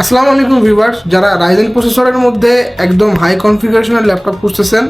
আসসালামু আলাইকুম ভিউয়ার্স, যারা রাইজেন প্রসেসরের মধ্যে একদম হাই কনফিগারেশনের ল্যাপটপ খুঁজতেছেন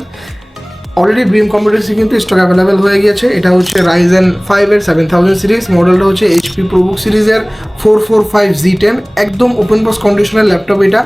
অলরেডি বিএম কম্পিউটার্সে কিন্তু স্টক অ্যাভেলেবেল হয়ে গিয়েছে। এটা হচ্ছে রাইজেন ফাইভের সেভেন থাউজেন্ড সিরিজ মডেলটা হচ্ছে এইচপি প্রোবুক সিরিজের four four five G ten একদম ওপেন বক্স কন্ডিশনের ল্যাপটপ এটা।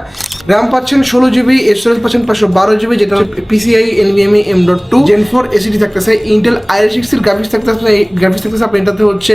র্যাম পাচ্ছেন ষোলো জিবি স্টোরেজ পাচ্ছেন পাঁচশো বারো জিবি যেটা PCIe NVMe M dot two gen four SSD থাকতেছে ইন্টেল আইএল সিক্সের গ্রাফিক্স থাকতেছে গ্রাফিক্স থাকতেছে, আপনার এটাতে হচ্ছে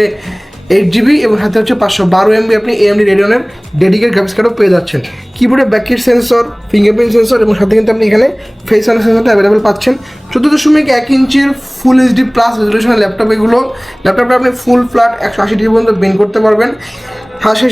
এইট জিবি এবং সাথে হচ্ছে পাঁচশো বারো এমবি আপনি এএমডি রেডিয়নের ডেডিকেট গ্রাফিক্স কার্ডও পেয়ে যাচ্ছেন। কিবোর্ডে ব্যাকের সেন্সর ফিঙ্গারপ্রিন্ট সেন্সর এবং সাথে কিন্তু আপনি এখানে ফেস আনার সেন্সরটা অ্যাভেলেবেল পাচ্ছেন। চোদ্দ দশমিক এক ইঞ্চির ফুল এইচডি প্লাস রেজলিউশনের ল্যাপটপ এগুলো। ল্যাপটপটা আপনি ফুল ফ্ল্যাট একশো আশি ডিগ্রি পর্যন্ত বেন করতে পারবেন।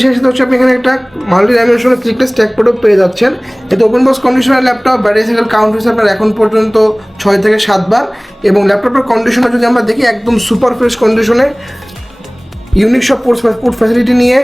সেই সাথে হচ্ছে আপনি এখানে একটা মাল্টি ডাইমেনশনাল ক্লিকলেস ট্যাগ কোডও পেয়ে যাচ্ছেন। এতে ওপেন বক্স কন্ডিশনের ল্যাপটপ ব্যাটারি সাইকেল কাউন্ট হয়েছে আপনার এখন পর্যন্ত ছয় থেকে সাতবার এবং ল্যাপটপের কন্ডিশনটা যদি আমরা দেখি, একদম সুপার ফ্রেশ কন্ডিশনে ইউনিক সব পোর্ট পোর্ট ফ্যাসিলিটি নিয়ে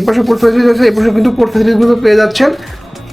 এপাশে পোর্ট ফ্যাসিলিটি আছে এপাশে কিন্তু পোর্ট ফ্যাসিলিটিগুলো পেয়ে যাচ্ছেন।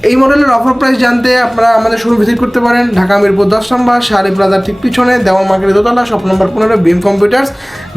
এই মডেলের অফার প্রাইস জানতে আপনারা আমাদের শোরুম ভিজিট করতে পারেন, ঢাকা মিরপুর দশ নম্বর, শাড়ি প্লাজার ঠিক পিছনে দেওয়া মার্কেটের দোতলা সব নম্বর পনেরো বিএম কম্পিউটার্স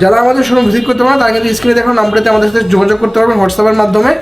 যারা আমাদের শোরুম ভিজিট করতে পারেন, তারা কিন্তু স্ক্রিনে দেখুন নাম্বারেতে আমাদের সাথে যোগাযোগ করতে পারবেন হোয়াটসঅ্যাপের মাধ্যমে।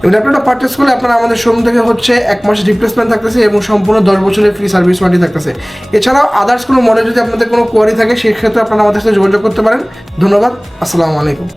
এবং ল্যাপটপটা পারচেস করলে আপনারা আমাদের শোরুম থেকে হচ্ছে এক মাসের রিপ্লেসমেন্ট থাকতেছে এবং সম্পূর্ণ দশ বছরের ফ্রি সার্ভিস ওয়ারেন্টি থাকতেছে। এছাড়াও আদার্স কোনো মডেল যদি আপনাদের কোনো কোয়ারি থাকে সেক্ষেত্রে আপনারা আমাদের সাথে যোগাযোগ করতে পারেন। ধন্যবাদ, আসসালামু আলাইকুম।